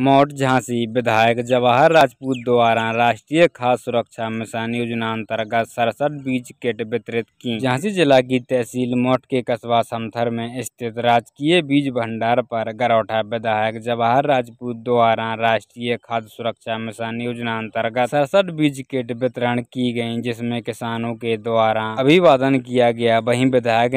मोट झांसी, विधायक जवाहर राजपूत द्वारा राष्ट्रीय खाद्य सुरक्षा मिशन योजना अंतर्गत सड़सठ बीज किट वितरित की। झांसी जिला की तहसील मोट के कस्बा समथर में स्थित राजकीय बीज भंडार पर गरौठा विधायक जवाहर राजपूत द्वारा राष्ट्रीय खाद्य सुरक्षा मिशन योजना अंतर्गत सड़सठ बीज किट वितरण की गई जिसमें किसानों के द्वारा अभिवादन किया गया। वही विधायक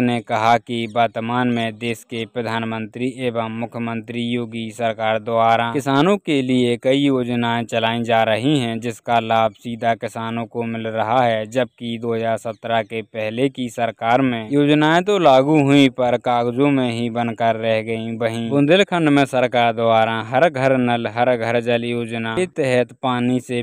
ने कहा की वर्तमान में देश के प्रधानमंत्री एवं मुख्यमंत्री योगी सरकार द्वारा किसानों के लिए कई योजनाएँ चलाई जा रही हैं, जिसका लाभ सीधा किसानों को मिल रहा है। जबकि 2017 के पहले की सरकार में योजनाएँ तो लागू हुई, पर कागजों में ही बनकर रह गईं वहीं। बुंदेलखंड में सरकार द्वारा हर घर नल, हर घर जल योजना के तहत पानी से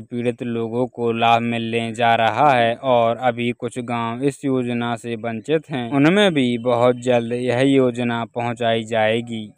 पीड़ित लोगों को लाभ मिलने जा रहा है, और अभी कुछ गाँव इस योजना से वंचित हैं। उनमें भी बहुत जल्द यह योजना पहुँचाई जाएगी।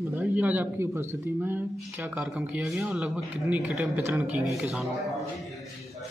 जी, आज आपकी उपस्थिति में क्या कार्यक्रम किया गया और लगभग कितनी किटें वितरण की गई किसानों को?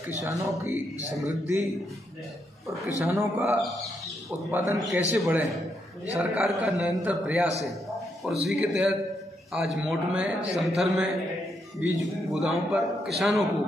किसानों की समृद्धि और किसानों का उत्पादन कैसे बढ़े, सरकार का निरंतर प्रयास है और उसी के तहत आज मोट में, समथर में बीज गोदामों पर किसानों को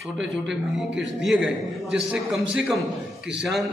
छोटे छोटे मिनी किट्स दिए गए, जिससे कम से कम किसान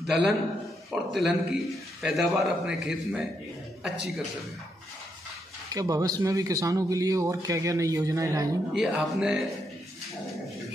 दलहन और तिलहन की पैदावार अपने खेत में अच्छी कर सके। क्या भविष्य में भी किसानों के लिए और क्या क्या नई योजनाएँ लाएँगी? ये आपने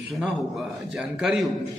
सुना होगा, जानकारी होगी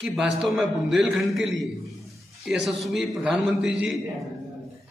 कि वास्तव में बुंदेलखंड के लिए यशस्वी प्रधानमंत्री जी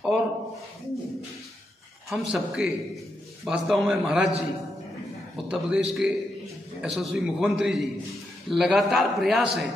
और हम सबके वास्तव में महाराज जी, उत्तर प्रदेश के यशस्वी मुख्यमंत्री जी लगातार प्रयास है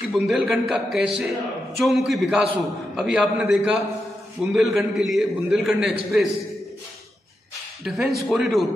कि बुंदेलखंड का कैसे चौमुखी विकास हो। अभी आपने देखा, बुंदेलखंड के लिए, बुंदेलखंड एक्सप्रेस डिफेंस कॉरिडोर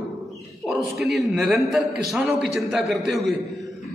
और उसके लिए निरंतर किसानों की चिंता करते हुए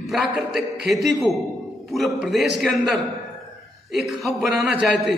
प्राकृतिक खेती को पूरे प्रदेश के अंदर एक हब बनाना चाहते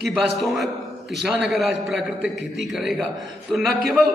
कि वास्तव में किसान अगर आज प्राकृतिक खेती करेगा तो न केवल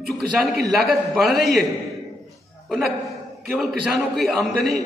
जो किसान की लागत बढ़ रही है और न केवल किसानों की आमदनी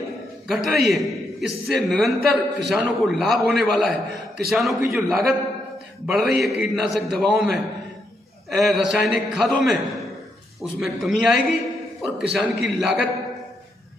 घट रही है, इससे निरंतर किसानों को लाभ होने वाला है। किसानों की जो लागत बढ़ रही है कीटनाशक दवाओं में रासायनिक खादों में उसमें कमी आएगी और किसान की लागत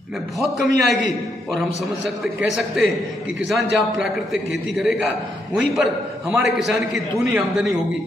में बहुत कमी आएगी। और हम समझ सकते, कह सकते हैं कि किसान जहाँ प्राकृतिक खेती करेगा, वहीं पर हमारे किसान की दूनी आमदनी होगी।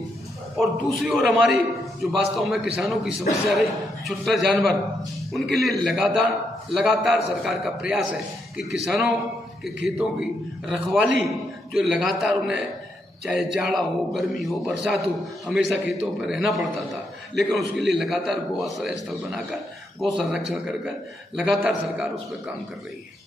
और दूसरी ओर हमारी जो वास्तव में किसानों की समस्या रही, छुट्टा जानवर, उनके लिए लगातार लगातार सरकार का प्रयास है कि किसानों के खेतों की रखवाली जो लगातार उन्हें चाहे जाड़ा हो, गर्मी हो, बरसात हो, हमेशा खेतों पर रहना पड़ता था। लेकिन उसके लिए लगातार गो आश्रय स्थल बनाकर, गो संरक्षण कर लगातार सरकार उस पर काम कर रही है।